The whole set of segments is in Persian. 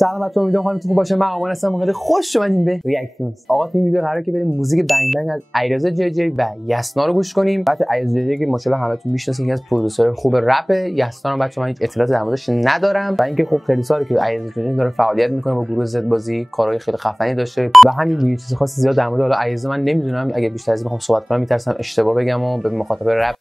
سلام بچه‌ها امیدوارم حالتون خوب باشه. من آمان هستم. خیلی خوش اومدین به reactions آقا تو این ویدیو قراره که بریم موزیک Bang Bang از علیرضا جی جی و یسنا رو گوش کنیم. بعد علیرضا جی جی که ماشاءالله همتون می‌شناسین که از producer خوب رپ یسنا رو. بچه‌ها من هیچ اطلاعاتی در موردش ندارم. و اینکه خب خیلی ساله که علیرضا جی جی داره فعالیت می‌کنه با گروه زد بازی کارهای خیلی خفنی داشته و همین دیگه چیز خاصی زیاد در مورد حالا علیرضا من نمی‌دونم. اگه بیشتر از این بخوام صحبت کنم میترسم اشتباه بگم و به مخاطب رپ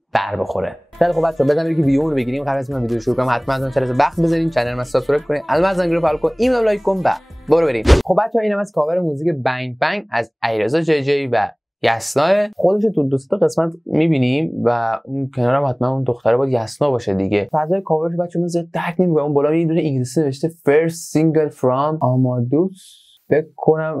بر بخوره. خیلی خب بچه‌ها بزنید که ویدیو رو بگیریم. قبل از من ویدیو شروع کنم. حتما از channel وقت بذارین channel ما subscribe کنین اعلاناتش رو فعال کن این لایک کن و برو بریم. خب بچه‌ها اینم از کاور موزیک Bang Bang از علیرضا جی جی و یسنا. خودش تو دوست قسمت می‌بینیم و اون کنارم حتما اون دختره باید یسنا باشه دیگه. فضای کاورش بچه‌ها من زیاد درک نمی‌کنم. اون بالا یه دونه انگلیسی نوشته first single from Amadeus فکر کنم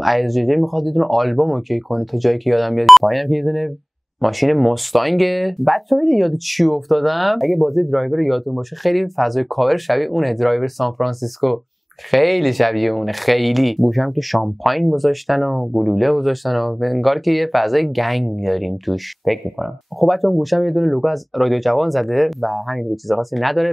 علیرضا جی می‌خواد یه دونه آلبوم اوکی کنه تا جایی که یادم میاد پایینم یه دونه ماشین Mustang. بچه‌ها می‌دونین یاد چی افتادم؟ اگه بازی درایور یادتون باشه خیلی فضای کاور شبیه اونه. Driver San Francisco خیلی شبیه اونه. خیلی. گوشم که شامپاین گذاشتن و گلوله گذاشتن و انگار که یه فضای گنگ داریم توش. فکر می‌کنم. خب بچه‌ها گوشم یه دونه لوگو از رادیو جوان زده و همین دیگه چیز خاصی نداره.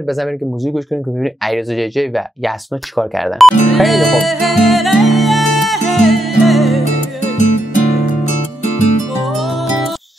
بزنین که موزیک گوش کنیم که ببینیم ایرزا جی جی و یسنا چیکار کردن. خیلی خوب.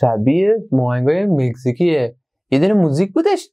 شبیه موهنگای مکزیکیه یه دونه موزیک بودش.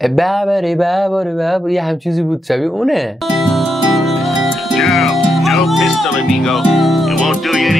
بابری بابری بابری یه هم چیزی بود شبیه اونه.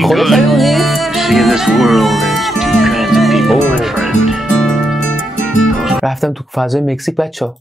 خدا شبیه اون نیست رفتم تو فضای مکزیک بچه ها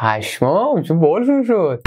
پشمام چون بال شد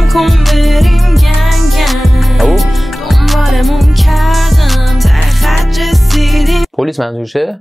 پلیس منظورشه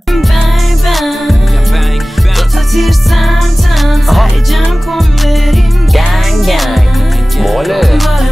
گنگ گنگ. باله.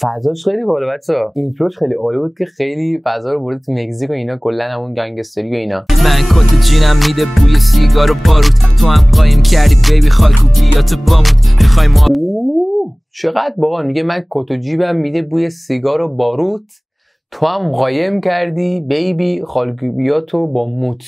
فضاش خیلی بالا بچه ها اینتروش خیلی عالی بود که خیلی فضا رو برده تو مکزیک و اینا کلا همون گنگستری و اینا. من کت جینم میده بوی سیگار و باروت تو هم قایم کردی بیبی خالکو بیات بامود. می‌خوای ما اوه چقدر باحال. میگه من کت و جیبم میده بوی سیگار و باروت تو هم قایم کردی بیبی خالگوبیاتو با موت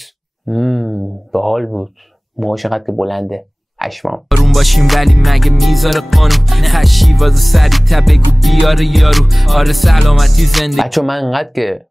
مم، باحال بود. موهاش که بلنده. اشمام آروم باشیم ولی مگه می‌ذاره قانون؟ هشی واسه سریع بگو بیاره یارو. آره سلامتی زندگی. بچه من انقدر که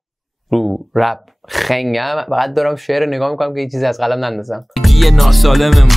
رو رپ خنگم فقط دارم شعر نگاه می‌کنم که یه چیزی از قلم نندازم. ناسالممون.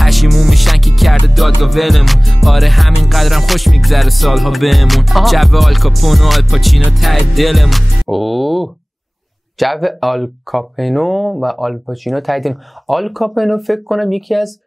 پشیمون میشن که کرده دادگاه ولمون آره همین قدرم خوش میگذره سالها بهمون. جو آلکاپون و آلپاچینو ته دلمون. اوه. جو آل کاپون و آل پاچینو تایید آل کاپون فکر کنم یکی از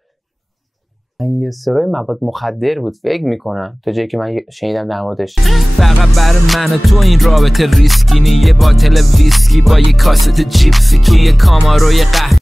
گنگسترهای مواد مخدر بود فکر می‌کنم. تا جایی که من شنیدم در موردش. فقط برای من و تو این رابطه ریسکی نی یه باتل ویسکی با یه کاست جیپسی که یه کاماروی قهوه.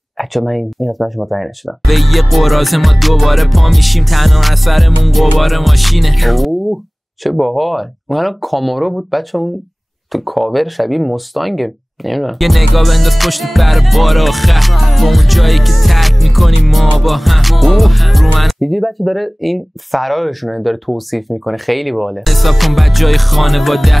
بچه من این این قسمتش مطمئن نشدم. یه قراز ما دوباره پا میشیم. تنها اثرمون قبار ماشینه. اوه چه باحال. اون الان کامارو بود بچه اون تو کاور شبیه مستانگ نمی‌دونم. یه نگاه بنداز پشت پر بار آخر با اون جایی که ترک می‌کنیم ما با هم. اوه. رو من دیدی بچه داره این فرارشون داره توصیف می‌کنه. خیلی باله. حساب کن بعد جای خانواده.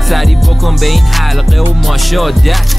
سری بکن به این حلقه و ماشه عادت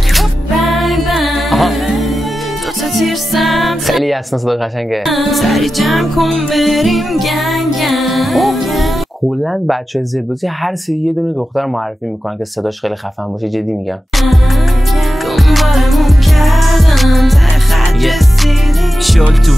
سمتم خیلی اسم صدا قشنگه. سری جمع کن بریم گنگ گنگ. کلا بچه زدبازی هر سری یه دونه دختر معرفی می‌کنن که صداش خیلی خفن باشه. جدی میگم.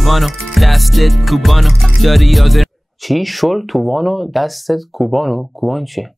شل تو وانو دستت کوبانو. داری یادر چی؟ شل تووانو دستت کوبانو. کوبان چیه؟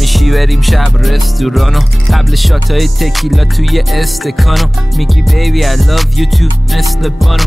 میشی بریم شب رستورانو. قبل شاتای تکیلا توی استکانو. میگی بیبی I love you too مثل بانو.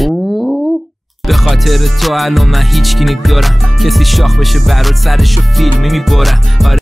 اوه. به خاطر تو الان من هیچ کی دارم کسی شاخ بشه برات سرشو فیلمی می‌برم. آره.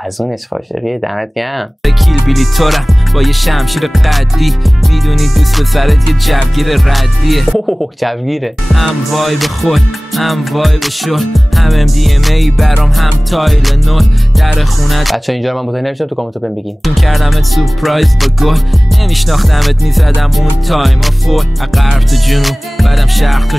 از اون عشق دمت گرم. کیل بیلی تورم با یه شمشیر قدی. می‌دونی دوست پسرت یه جوگیر ردیه. اوه جوگیره. هم وای به خود هم وای به شد هم MDMA برام هم تایل نول در خونت بچه اینجا رو من متوجه نمیشم تو کامنت بهم بگین. چون کردمت سورپرایز با گل. نمیشناختمت می‌زدم اون تایم. فول غرب تو جنوب. بعدم شرق تو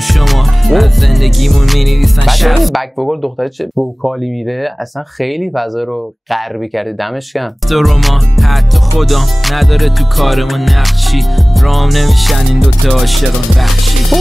شما از زندگیمون می‌نویسن این بک بگل دختره چه وکالی میده اصلا خیلی فضا رو غربی کرده دمش گرم. تو رمان حتی خودم نداره تو کار ما نقشی. رام نمیشن این دوتا عاشق وحشی.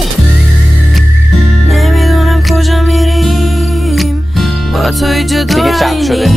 نمی‌دونم کجا میریم. با توی جدا دیگه شب شده.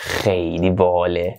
خیلی باله.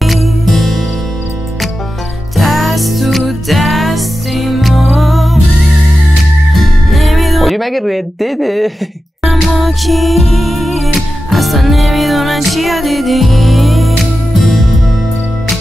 مگه ما کی اصلا نمی‌دونن چی دیدیم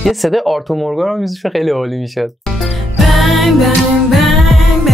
یه صدای آرتو مورگان رو میزش خیلی عالی می‌شد. بنگ بنگ بنگ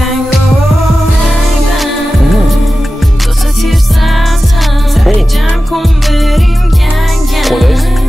بنگ جمع کن بریم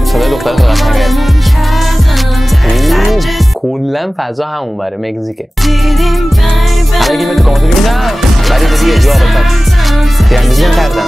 صدای دختر کلا فضا همون بره مکزیکه. رسیدیم بنگ بنگ. ولی دیگه یه جا بسن تیراندازی هم کردن.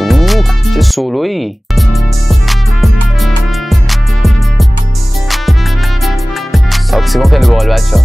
اوه چه سولویی ساکسیفون خیلی باحال بچه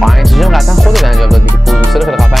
آهنگسازی هم قطعا خودت انجام داد دیگه پرودوسر خیلی خفنیه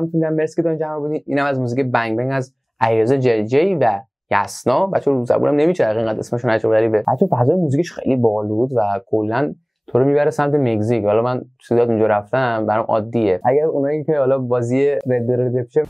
دمتون گرم مرسی که تا اینجا بودین اینم از موزیک Bang Bang از علیرضا جی جی و یسنا. بچه رو زبونم نمیچرخه اینقدر اسمشون عجب غریبه. بچه فضای موزیکش خیلی باحال بود و کلا تو رو می‌بره سمت مکزیک. حالا من سیدات اونجا رفتم برام عادیه. اگر اونایی که حالا بازی Red Dead Redemption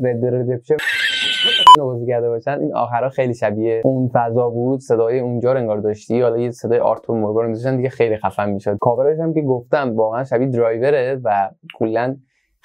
Red Dead Redemption بازی کرده باشن این آخرا خیلی شبیه اون فضا بود. صدای اونجا رو انگار داشتی. حالا یه صدای آرتور مورگان می‌ذاشتن دیگه خیلی خفن می‌شد. کاورش هم که گفتم واقعا شبیه درایوره و کلا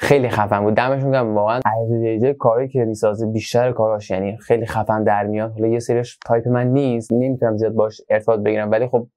خیلی خفن بود. دمشون گرم. واقعا علیرضا جی جی کاری که می‌سازه بیشتر کاراش. یعنی خیلی خفن در میاد. حالا یه سریش تایپ من نیست. نمی‌تونم زیاد باش ارتباط بگیرم ولی خب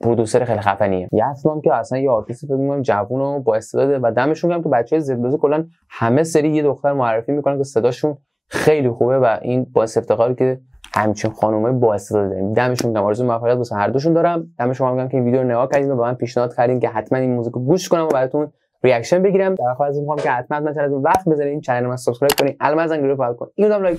producer خیلی خفنیه. یسمام که اصلا یه آرتیست فکر می‌کنم جوون و با استعداده و دمشون گرم که بچه‌های زد کلا همه سری یه دختر معرفی می‌کنن که صداشون خیلی خوبه و این باعث افتخاره که همچین خانمای با استعداد داریم. دمشون گرم. آرزوی موفقیت واسه هر دوشون دارم. دم شما گرم که این ویدیو رو نگاه کردین و به من پیشنهاد کردین که حتما این موزیک گوش کنم و براتون reaction بگیرم. در آخر از می‌خوام که حتما حتما از وقت بذارین این channel من subscribe کنین. علامت از رو فعال کن. اینو هم لایک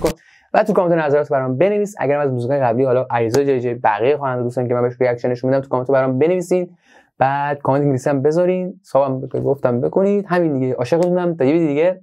کن و تو کامنت نظرات برام بنویس. اگر از موزیک قبلی حالا علیرضا جی جی بقیه خواننده دوستان که من بهش reaction شون میدم تو کامنت برام بنویسین. بعد کامنت انگلیسی هم بذارین. صحابم گفتم بکنید. همین دیگه. عاشقتونم. تا یه دیگه.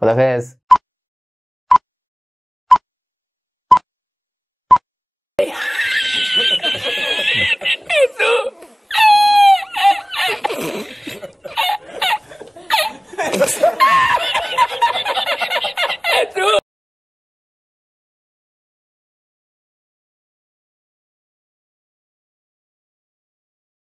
خدافظ